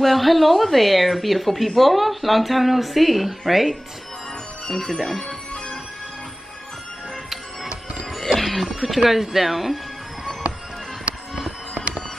Well, hello there, beautiful people. Long time no see, right? Let me sit down. Put you guys down.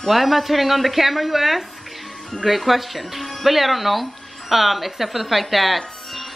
Why am I turning on the camera, you ask? Great question. Really, I don't know. Um, except for the fact that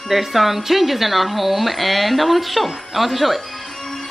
there's some changes in our home and I wanted to show. I want to show it.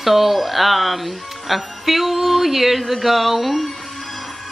So, um, a few years ago,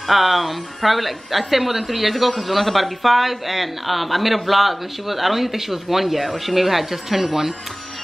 um probably like i'd say more than three years ago because luna's about to be five and um i made a vlog when she was i don't even think she was one yet or she maybe had just turned one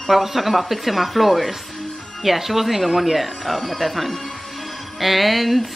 where i was talking about fixing my floors. Yeah she wasn't even one yet um, at that time. And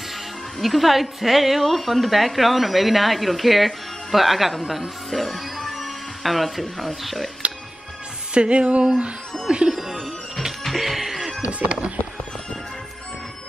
you can probably tell from the background or maybe not you don't care but i got them done so i want to i want to show it. So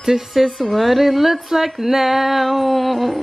this is what it looks like now.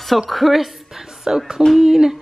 So crisp, so clean.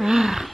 Ah.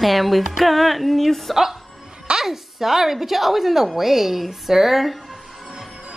And we've got new, oh, I'm sorry, but you're always in the way, sir.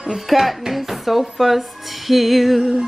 We've got new sofas too.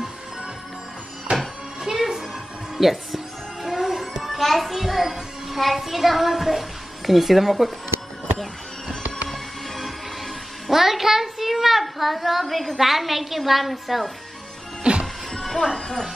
Yes. Can I see the, can I see them real quick? Can you see them real quick? Yeah. Wanna come see my puzzle because I make it by myself. come on, come on.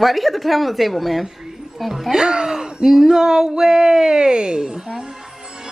Why do you have to climb on the table, man? no way!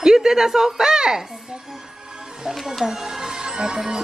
You did that so fast!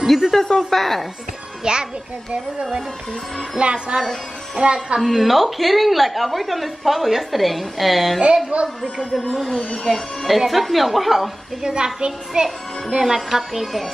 You did that so fast! Yeah, because there was a little piece and I saw it and I copied. No kidding, like I worked on this puzzle yesterday and It broke because of moving because it took me a while. because I fixed it, then I copied this.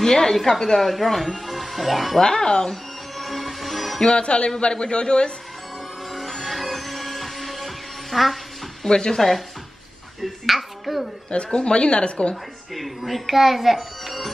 Yeah, you copied the drawing. Yeah. Wow. You wanna tell everybody where Jojo is? Huh? Where's Josiah? At school. At school? Why you not at school? Because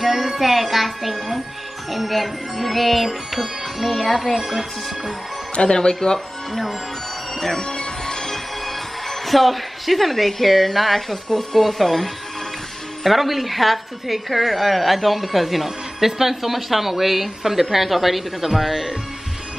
Joseph said I gotta stay home and then you didn't put me up and go to school. Oh, I didn't wake you up? No. Yeah. So she's in a daycare, not actual school school, so if I don't really have to take her, I, I don't because, you know, they spend so much time away from their parents already because of our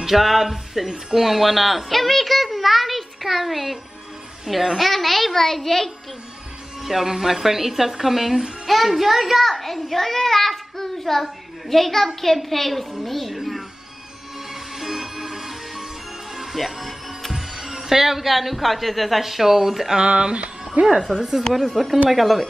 jobs and school and whatnot. So, Yeah, because mommy's coming yeah. and Ava Jakey. So my friend Isa's coming. And Jojo and Jojo at school, so Jacob can play with me Yeah. So yeah, we got new couches as I showed. Um, yeah, so this is what it's looking like. I love it.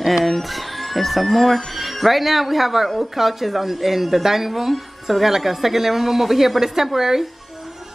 And there's some more. Right now we have our old couches on in the dining room. So we got like a second living room over here, but it's temporary.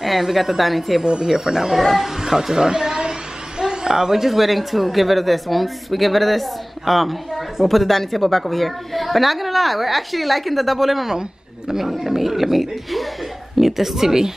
And we got the dining table over here for now where the couches are. Uh, we're just waiting to get rid of this. Once we get rid of this, um, we'll put the dining table back over here. But not gonna lie, we're actually liking the double living room. Let me, let me, let me mute this TV.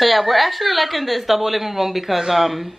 So yeah, we're actually liking this double living room because um,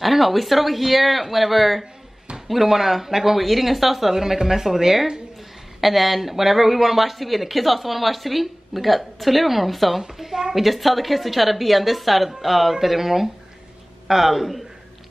I don't know, we sit over here whenever we don't wanna, like when we're eating and stuff so we don't make a mess over there. And then whenever we wanna watch TV and the kids also wanna watch TV, we got two living rooms. So we just tell the kids to try to be on this side of uh, the living room. Um,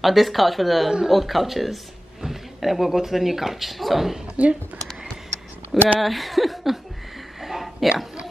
on this couch where the old couch is. And then we'll go to the new couch. So yeah. We got, yeah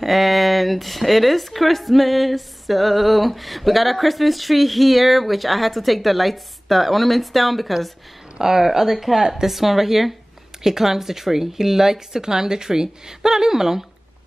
and it is christmas so we got our christmas tree here which i had to take the lights the ornaments down because our other cat this one right here he climbs the tree. He likes to climb the tree but i leave him alone.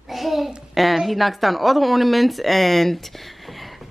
And he knocks down all the ornaments and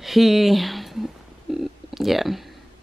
he yeah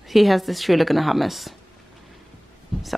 he has this tree looking a hot mess. So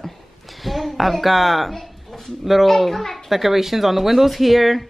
i've got little decorations on the windows here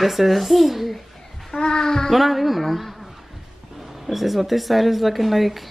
this is Ah. no, no, leave him alone. This is what this side is looking like.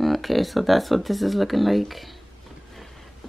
Okay, so that's what this is looking like.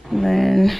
And then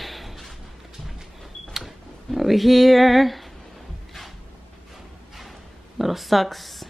over here, little socks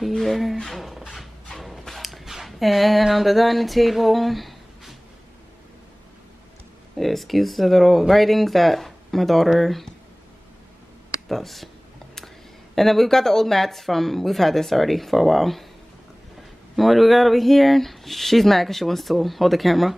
here. And on the dining table, excuse the little writings that my daughter does. And then we've got the old mats from, we've had this already for a while. And what do we got over here? She's mad because she wants to hold the camera.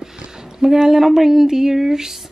We got little reindeers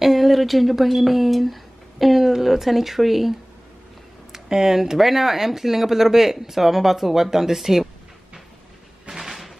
and a little gingerbread man and a little tiny tree. And right now I'm cleaning up a little bit, so I'm about to wipe down this table.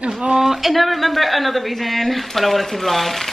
Oh, and I remember another reason when I wanted to vlog.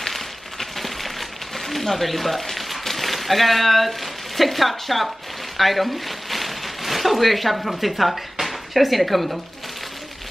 Not really, but I got a TikTok shop item. So weird shopping from TikTok. Should have seen it coming though.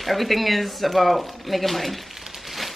Everything is about making money.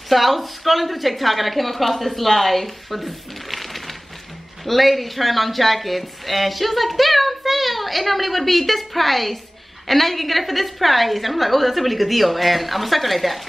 So I was scrolling through TikTok and I came across this live with this lady trying on jackets and she was like, they're on sale. It normally would be this price. And now you can get it for this price. And I'm like, oh, that's a really good deal. And I'm a sucker like that.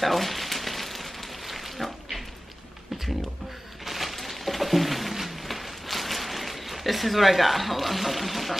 So, no. turn you off. This is what I got. Hold on, hold on, hold on.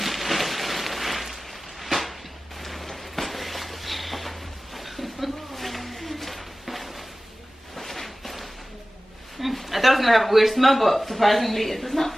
I thought it was gonna have a weird smell, but surprisingly it does not.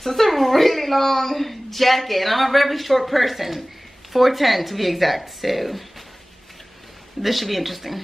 So it's a really long jacket, and I'm a very short person. 4'10 to be exact, so this should be interesting.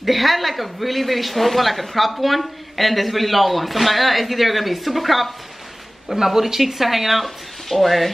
They had like a really, really short one, like a cropped one, and then this really long one. So my uh, it's either gonna be super cropped, where my booty cheeks are hanging out, or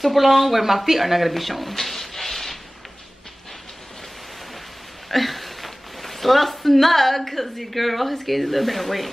super long, where my feet are not gonna be shown. It's a little snug because your girl has gained a little bit of weight.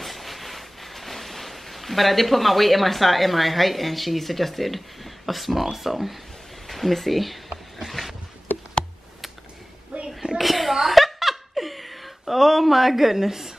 But I did put my weight in my size in my height and she suggested a small, so let me see. oh my goodness.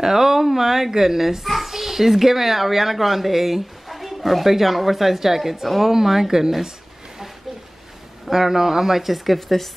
Oh my goodness. She's giving Ariana Grande her Big John oversized jackets. Oh my goodness. I don't know. I might just give this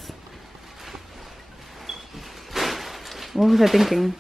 What was I thinking?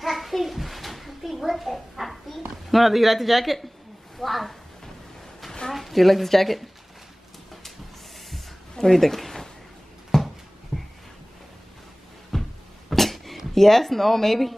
Happy, happy eh, happy. No, do you like the jacket? Wow. Do you like this jacket? What do you think? yes, no, maybe?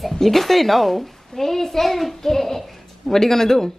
Second. You can say no. Wait a second. What are you gonna do?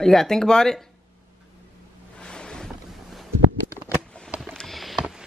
You gotta think about it?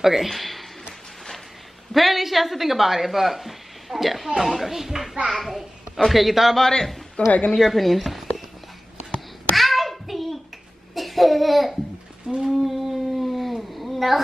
Okay. Apparently she has to think about it, but yeah. Oh my gosh. Okay, you thought about it? Go ahead, give me your opinion. I think. mm, no.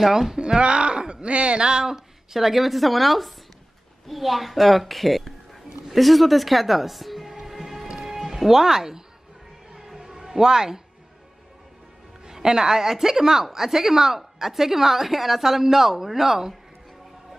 No? Ah, man, now. Should I give it to someone else? Yeah. Okay. This is what this cat does. Why? Why? And I, I take him out. I take him out. I take him out and I tell him no, no.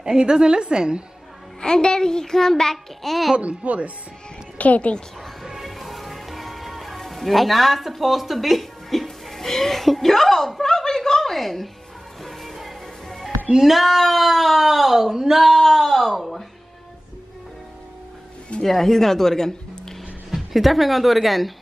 And he doesn't listen. And then he come back in. Hold him, hold this. Okay, thank you. You're I- not supposed to be. Yo, bro, where you going? No, no. Yeah, he's gonna do it again. He's definitely gonna do it again.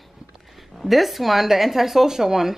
This one, the antisocial one,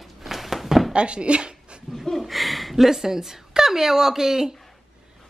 actually listens. Come here, Wookie.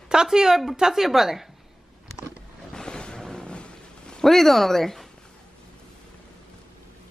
Talk to your talk to your brother. What are you doing over there?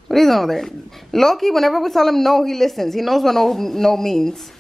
What are you doing over there? Loki, whenever we tell him no, he listens. He knows what no no means.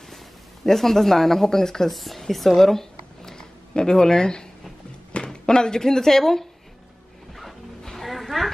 This one does not, and I'm hoping it's because he's so little. Maybe he'll learn. Well, now, did you clean the table? Uh-huh.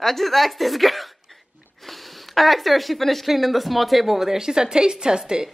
I just asked this girl. I asked her if she finished cleaning the small table over there. She said taste test it.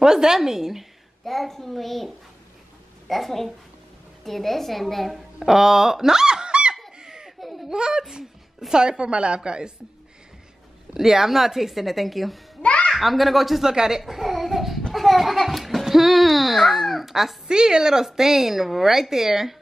What does that mean? That's me. That's me. Do this and then. Oh, no! what? Sorry for my laugh, guys. Yeah, I'm not tasting it, thank you. I'm gonna go just look at it. Hmm, I see a little stain right there.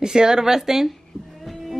You see a little red stain?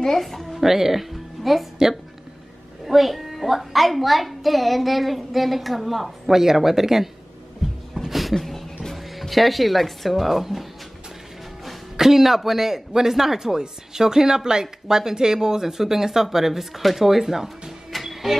this. Right here. This. Yep. Wait. What? I wiped it and then it, then it come off. Well, you gotta wipe it again. she actually likes to uh, clean up when it when it's not her toys. She'll clean up like wiping tables and sweeping and stuff, but if it's her toys, no. Ava,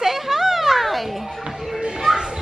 say hi.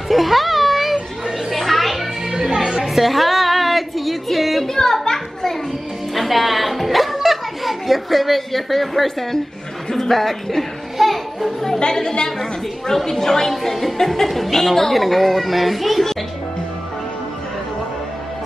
Say hi. Say hi. Say hi to YouTube. Do a backflip. I'm back. your favorite, your favorite person. It's back. Better than never. Broken joints and I know we're getting old, man. So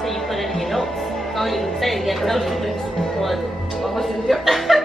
you put it in your notes. Oh, you say you get notes. What? What was it?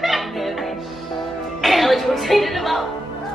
Excited about?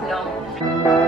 No.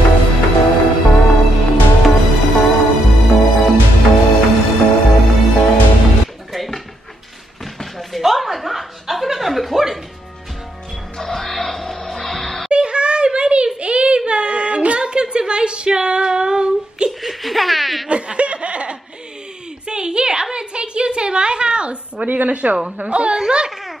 Say, here, I'm gonna take you to my house. What are you gonna show? Let me see. Oh, look.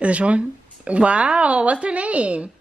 Is it showing? Wow, what's her name?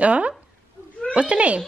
Uh? What's the name?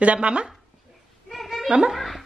Is that Mama? Mama?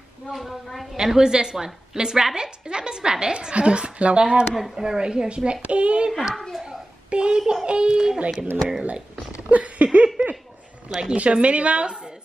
And who's this one? Miss Rabbit? Is that Miss Rabbit? Yes. Hello. I have her, her right here. She'd be like, Ava, baby Ava. Like in the mirror, like. like You can show see Minnie Mouse? faces.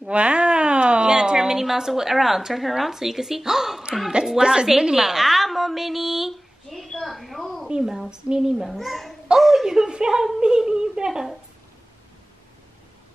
Wow. You gotta turn Minnie Mouse around. Turn her around so you can see. That's- wow, this is say Minnie te Mouse. amo, Minnie. Minnie Mouse, Minnie Mouse. Oh, you found Minnie Mouse.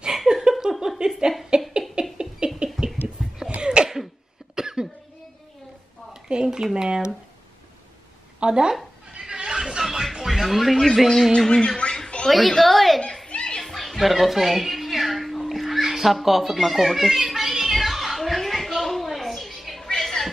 what is that? Thank you, ma'am. All done? Leaving. Where you going? Better go to Top Golf with my coworkers. Going?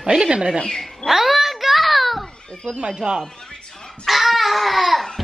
Why are you looking at that? I wanna go. It's with my job. Ah,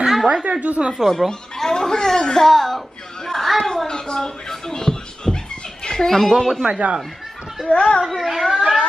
Mama, Why is there juice on the floor, bro? I wanna go. No, I don't wanna go. I'm going with my job.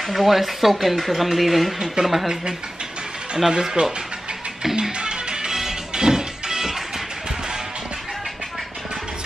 Everyone is soaking because I'm leaving in front of my husband. And now this girl.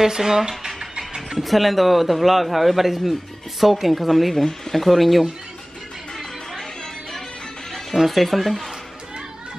Seriously, girl. I'm telling the, the vlog how everybody's m- soaking because I'm leaving, including you. You want to say something?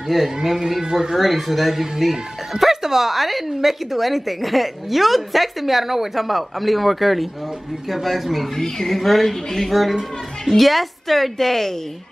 Yeah, you made me leave work early so that you can leave. First of all, I didn't make you do anything. you texted me, I don't know what you're talking about. I'm leaving work early. No, you kept asking me, you can leave early? You can leave early? Yesterday.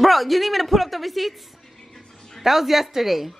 Bro, you need me to put up the receipts? That was yesterday.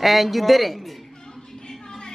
And you called didn't.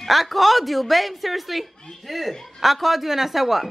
I called you, babe. Seriously. You did. I called you and I said what?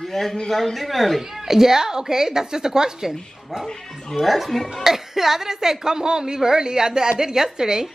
You asked me if I was leaving early. Yeah, okay. That's just a question. Well, you asked me. I didn't say come home, leave early. I did, I did yesterday.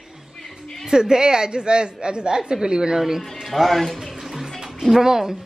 Today, I just asked, I just asked if you're leaving early. Bye. Ramon.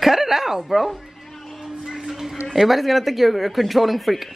Cut it out, bro. Everybody's gonna think you're a controlling freak.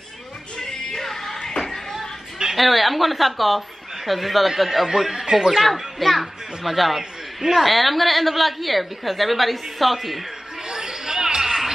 Anyway, I'm going to Top Golf because it's like a, a work, co-worker No, thing no. with my job. No. And I'm gonna end the vlog here because everybody's salty.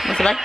What's it like?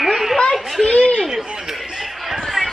Where's my cheese?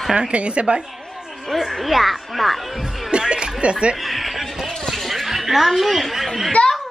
Huh? Can you say bye? Yeah, bye. That's it. Not me. Don't.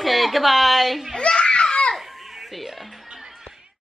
Okay, goodbye. No.